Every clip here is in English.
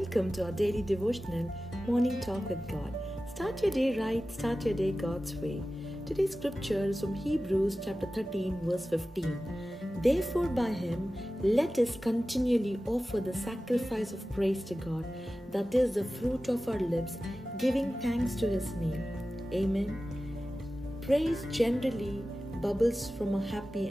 welcome to our daily devotional morning talk with God. Start your day right, start your day God's way. Today's scripture is from Hebrews chapter 13, verse 15. Therefore, by him, let us continually offer the sacrifice of praise to God, that is the fruit of our lips, giving thanks to his name. Amen. Praise generally bubbles from a happy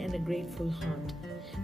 and a grateful heart.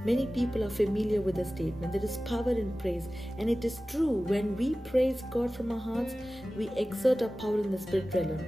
Many people are familiar with the statement there is power in praise, and it is true. When we praise God from our hearts, we exert our power in the spirit realm.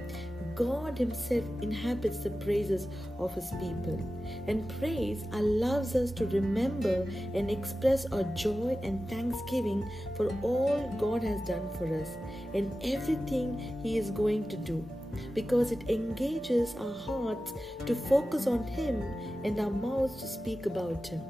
God Himself inhabits the praises of His people. And praise allows us to remember and express our joy and thanksgiving for all God has done for us and everything He is going to do because it engages our hearts to focus on Him and our mouths to speak about Him.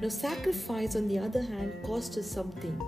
Now, sacrifice, on the other hand, costs us something.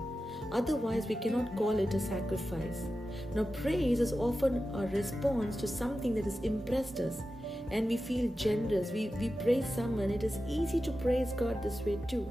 Otherwise, we cannot call it a sacrifice. Now, praise is often a response to something that has impressed us and we feel generous. We, we praise someone. It is easy to praise God this way too.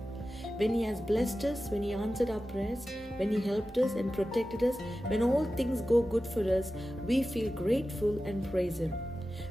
When He has blessed us, when He answered our prayers, when He helped us and protected us, when all things go good for us, we feel grateful and praise Him.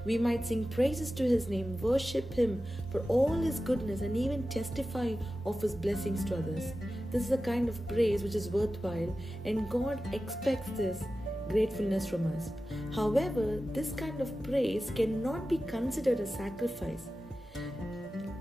We might sing praises to His name, worship Him for all His goodness, and even testify of His blessings to others. This is a kind of praise which is worthwhile, and God expects this gratefulness from us. However, this kind of praise cannot be considered a sacrifice.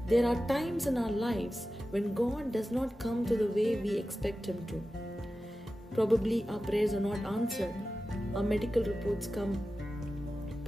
There are times in our lives when God does not come to the way we expect Him to. Probably our prayers are not answered, our medical reports come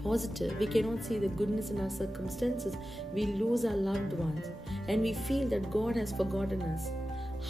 positive, we cannot see the goodness in our circumstances, we lose our loved ones, and we feel that God has forgotten us.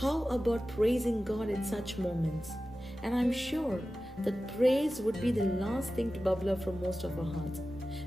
How about praising God in such moments? And I'm sure that praise would be the last thing to bubble up from most of our hearts.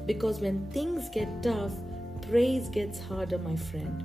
Because when things get tough, praise gets harder, my friend.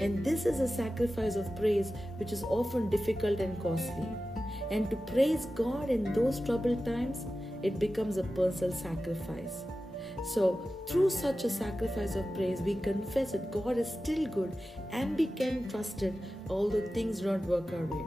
And this is a sacrifice of praise which is often difficult and costly. And to praise God in those troubled times, it becomes a personal sacrifice. So, through such a sacrifice of praise, we confess that God is still good and we can trust it, although things do not work our way.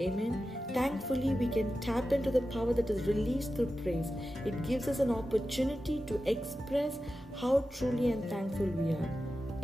Amen. Thankfully, we can tap into the power that is released through praise. It gives us an opportunity to express how truly and thankful we are.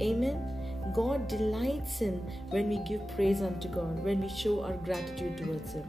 Amen. God delights in when we give praise unto God, when we show our gratitude towards Him.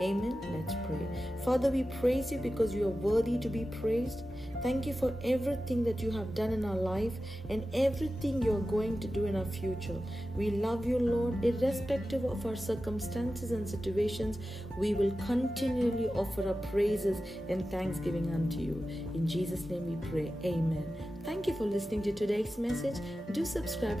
Amen. Let's pray. Father, we praise you because you are worthy to be praised. Thank you for everything that you have done in our life and everything you are going to do in our future. We love you, Lord. Irrespective of our circumstances and situations, we will continually offer our praises and thanksgiving unto you. In Jesus' name we pray. Amen. Thank you for listening to today's message. Do subscribe,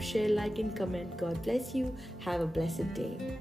share, like, and comment. God bless you. Have a blessed day.